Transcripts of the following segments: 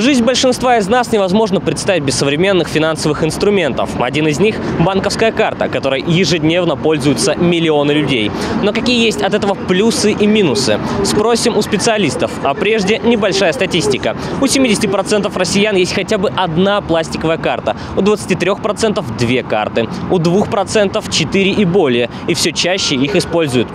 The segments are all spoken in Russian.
Жизнь большинства из нас невозможно представить без современных финансовых инструментов. Один из них – банковская карта, которой ежедневно пользуются миллионы людей. Но какие есть от этого плюсы и минусы? Спросим у специалистов. А прежде небольшая статистика. У 70% россиян есть хотя бы одна пластиковая карта, у 23% две карты, у 2% 4 и более. И все чаще их используют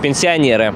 пенсионеры.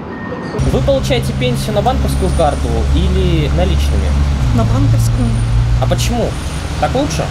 Вы получаете пенсию на банковскую карту или наличными? На банковскую. А почему? Так лучше?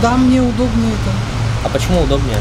Да, мне удобно это. А почему удобнее?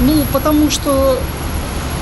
Ну, потому что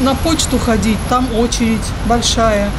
на почту ходить, там очередь большая.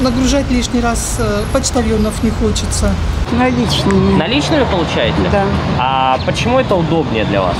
Нагружать лишний раз э, почтальонов не хочется. Наличными. Наличными получаете? Да. А почему это удобнее для вас?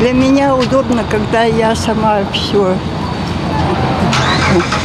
Для меня удобно, когда я сама все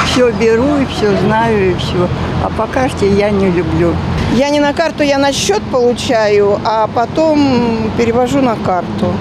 все беру и все знаю и все. А по карте я не люблю. Я не на карту, я на счет получаю, а потом перевожу на карту.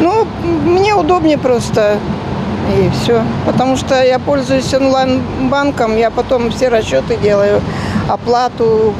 Ну, мне удобнее просто. И все. Потому что я пользуюсь онлайн-банком, я потом все расчеты делаю, оплату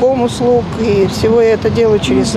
ком-услуг и всего я это делаю через,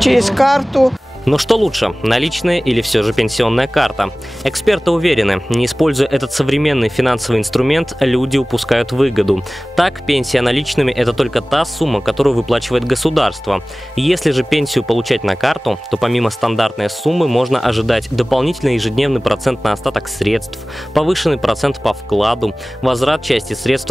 через карту. Но что лучше, наличные или все же пенсионная карта? Эксперты уверены, не используя этот современный финансовый инструмент, люди упускают выгоду. Так, пенсия наличными – это только та сумма, которую выплачивает государство. Если же пенсию получать на карту, то помимо стандартной суммы можно ожидать дополнительный ежедневный процент на остаток средств, повышенный процент по вкладу, возврат части средств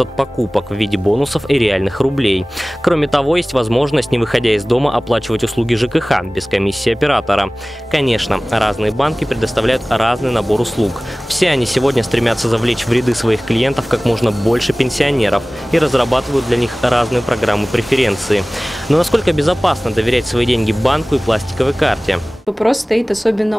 от покупок в виде бонусов и реальных рублей. Кроме того, есть возможность, не выходя из дома, оплачивать услуги ЖКХ без комиссии оператора оператора. Конечно, разные банки предоставляют разный набор услуг. Все они сегодня стремятся завлечь в ряды своих клиентов как можно больше пенсионеров и разрабатывают для них разные программы преференции. Но насколько безопасно доверять свои деньги банку и пластиковой карте? Вопрос стоит особенно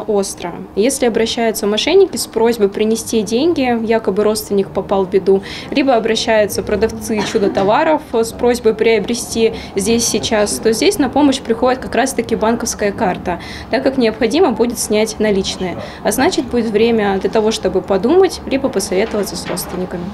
остро. Если обращаются мошенники с просьбой принести деньги, якобы родственник попал в беду, либо обращаются продавцы чудо-товаров с просьбой приобрести здесь сейчас, то здесь на помощь приходит как раз-таки банковская карта, так как необходимо будет снять наличные. А значит, будет время для того, чтобы подумать, либо посоветоваться с родственниками.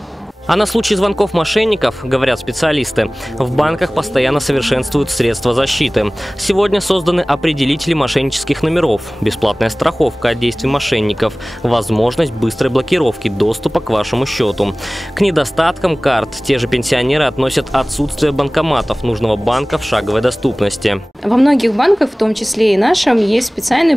А на случай звонков мошенников, говорят специалисты, в банках постоянно совершенствуют средства защиты. Сегодня созданы определители мошеннических номеров, бесплатная страховка от действий мошенников, возможность быстрой блокировки доступа к вашему счету. К недостаткам карт те же пенсионеры относят отсутствие банкоматов нужного банка в шаговой доступности. Во многих банках, в том числе и нашем, есть специальные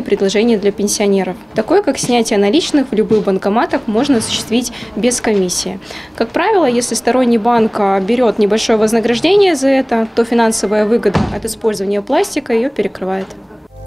предложения для пенсионеров. Такое, как снятие наличных в любых банкоматах можно осуществить без комиссии. Как правило, если сторонний банк а, берет небольшое вознаграждение за это, то финансовая выгода от использования пластика ее перекрывает.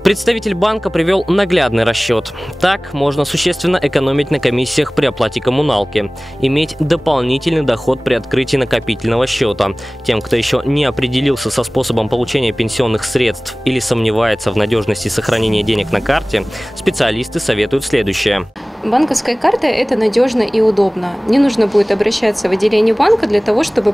Представитель банка привел наглядный расчет. Так можно существенно экономить на комиссиях при оплате коммуналки, иметь дополнительный доход при открытии накопительного счета. Тем, кто еще не определился со способом получения пенсионных средств или сомневается в надежности сохранения денег на карте, специалисты советуют следующее. Банковская карта – это надежно и удобно. Не нужно будет обращаться в отделение банка для того, чтобы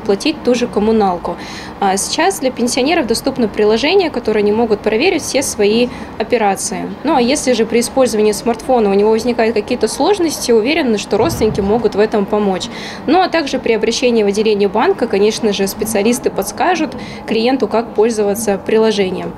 платить ту же коммуналку. А сейчас для пенсионеров доступно приложение, которое они могут проверить все свои операции. Ну а если же при использовании смартфона у него возникают какие-то сложности, уверены, что родственники могут в этом помочь. Ну а также при обращении в отделение банка, конечно же, специалисты подскажут клиенту, как пользоваться приложением.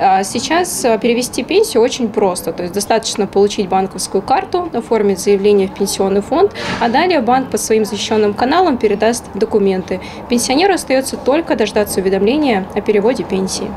А сейчас перевести пенсию очень просто. То есть достаточно получить банковскую карту, оформить заявление в пенсионный фонд, а далее банк по своим защищенным каналам передаст документы. Пенсионеру остается только дождаться уведомления о переводе пенсии.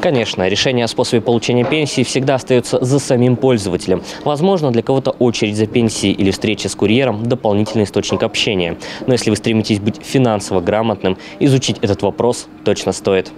Конечно, решение о способе получения пенсии всегда остается за самим пользователем. Возможно, для кого-то очередь за пенсией или встреча с курьером – дополнительный источник общения. Но если вы стремитесь быть финансово грамотным, изучить этот вопрос точно стоит.